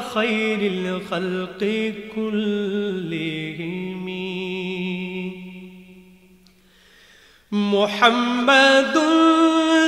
خير الخلق كلهم. محمد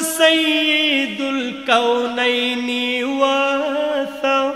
سيد الكونين وثقلين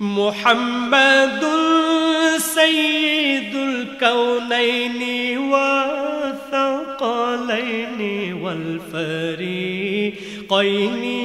محمد سيد الكونين وثقلين والفريقين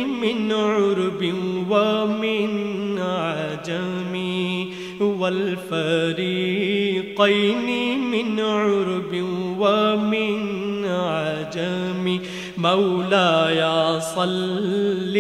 من عرب ومن عجم والفريقين من عرب ومن عجم. مولاي صل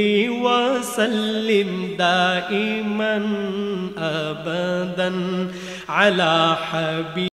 وسلم دائما ابدا على حبيب